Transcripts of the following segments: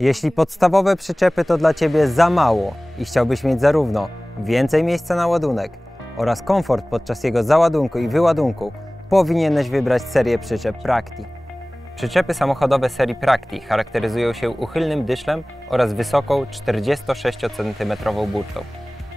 Jeśli podstawowe przyczepy to dla Ciebie za mało i chciałbyś mieć zarówno więcej miejsca na ładunek oraz komfort podczas jego załadunku i wyładunku, powinieneś wybrać serię przyczep Practi. Przyczepy samochodowe serii Practi charakteryzują się uchylnym dyszlem oraz wysoką 46 cm burtą.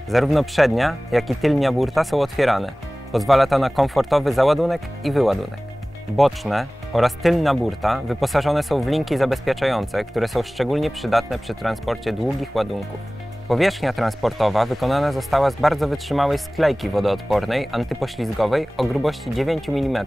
Zarówno przednia, jak i tylnia burta są otwierane. Pozwala to na komfortowy załadunek i wyładunek. Boczne oraz tylna burta wyposażone są w linki zabezpieczające, które są szczególnie przydatne przy transporcie długich ładunków. Powierzchnia transportowa wykonana została z bardzo wytrzymałej sklejki wodoodpornej antypoślizgowej o grubości 9 mm.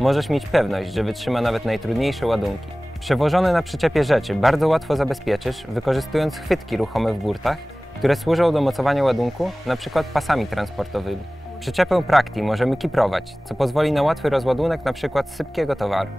Możesz mieć pewność, że wytrzyma nawet najtrudniejsze ładunki. Przewożone na przyczepie rzeczy bardzo łatwo zabezpieczysz, wykorzystując chwytki ruchome w burtach, które służą do mocowania ładunku, np. pasami transportowymi. Przyczepę Practi możemy kiprować, co pozwoli na łatwy rozładunek np. sypkiego towaru.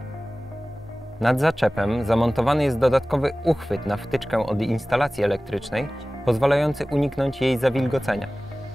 Nad zaczepem zamontowany jest dodatkowy uchwyt na wtyczkę od instalacji elektrycznej, pozwalający uniknąć jej zawilgocenia.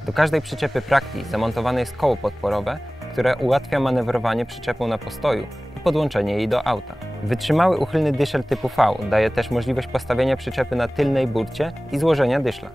Do każdej przyczepy Practi zamontowane jest koło podporowe, które ułatwia manewrowanie przyczepą na postoju i podłączenie jej do auta. Wytrzymały uchylny dyszel typu V daje też możliwość postawienia przyczepy na tylnej burcie i złożenia dyszla.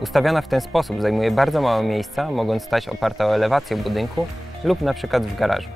Ustawiona w ten sposób zajmuje bardzo mało miejsca, mogąc stać oparta o elewację budynku lub na przykład w garażu.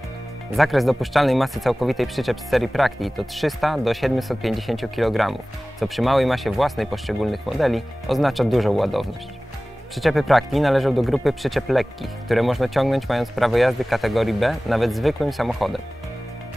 Zakres dopuszczalnej masy całkowitej przyczep z serii Practi to 300 do 750 kg, co przy małej masie własnej poszczególnych modeli oznacza dużą ładowność. Przyczepy Practi należą do grupy przyczep lekkich, które można ciągnąć mając prawo jazdy kategorii B nawet zwykłym samochodem.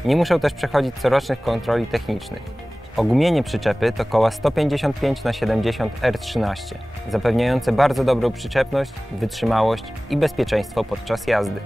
Nie muszą też przechodzić corocznych kontroli technicznych. Ogumienie przyczepy to koła 155 na 70 R13, zapewniające bardzo dobrą przyczepność, wytrzymałość i bezpieczeństwo podczas jazdy.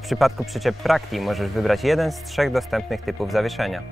W przypadku przyczep Practi możesz wybrać jeden z trzech dostępnych typów zawieszenia.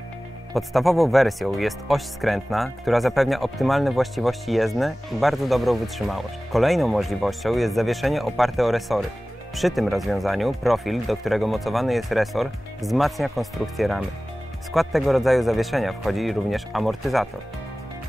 Podstawową wersją jest oś skrętna, która zapewnia optymalne właściwości jezdne i bardzo dobrą wytrzymałość. Kolejną możliwością jest zawieszenie oparte o resory. Przy tym rozwiązaniu profil, do którego mocowany jest resor, wzmacnia konstrukcję ramy. W skład tego rodzaju zawieszenia wchodzi również amortyzator.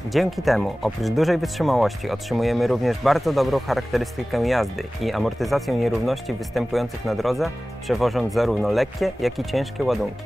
Dzięki temu, oprócz dużej wytrzymałości, otrzymujemy również bardzo dobrą charakterystykę jazdy i amortyzację nierówności występujących na drodze, przewożąc zarówno lekkie, jak i ciężkie ładunki.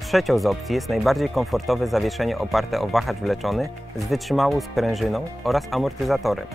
Trzecią z opcji jest najbardziej komfortowe zawieszenie oparte o wahacz wleczony z wytrzymałą sprężyną oraz amortyzatorem.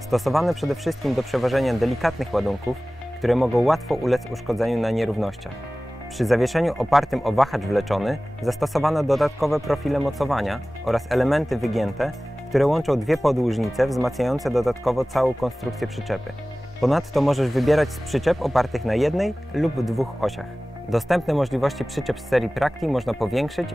Stosowane przede wszystkim do przewożenia delikatnych ładunków, które mogą łatwo ulec uszkodzeniu na nierównościach. Przy zawieszeniu opartym o wahacz wleczony zastosowano dodatkowe profile mocowania oraz elementy wygięte, które łączą dwie podłużnice wzmacniające dodatkowo całą konstrukcję przyczepy. Ponadto możesz wybierać z przyczep opartych na jednej lub dwóch osiach. Dostępne możliwości przyczep z serii Practi można powiększyć,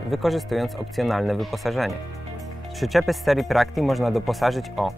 wykorzystując opcjonalne wyposażenie. Przyczepy z serii Practi można doposażyć o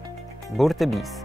burty BIS,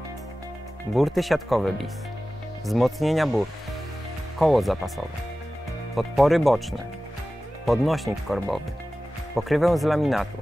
burty siatkowe BIS, wzmocnienia burt, koło zapasowe, podpory boczne, podnośnik korbowy, pokrywę z laminatu,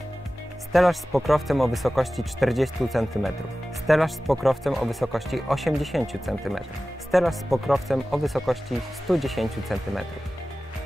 stelaż z pokrowcem o wysokości 40 cm, stelaż z pokrowcem o wysokości 80 cm, stelaż z pokrowcem o wysokości 110 cm,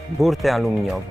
burty aluminiowe.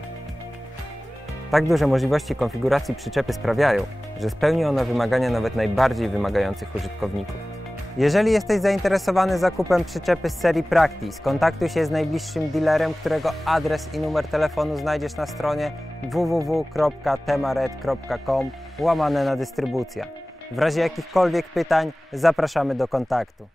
Tak duże możliwości konfiguracji przyczepy sprawiają, że spełni ona wymagania nawet najbardziej wymagających użytkowników. Jeżeli jesteś zainteresowany zakupem przyczepy z serii Practi, skontaktuj się z najbliższym dealerem, którego adres i numer telefonu znajdziesz na stronie www.temaret.com łamane na dystrybucja. W razie jakichkolwiek pytań zapraszamy do kontaktu.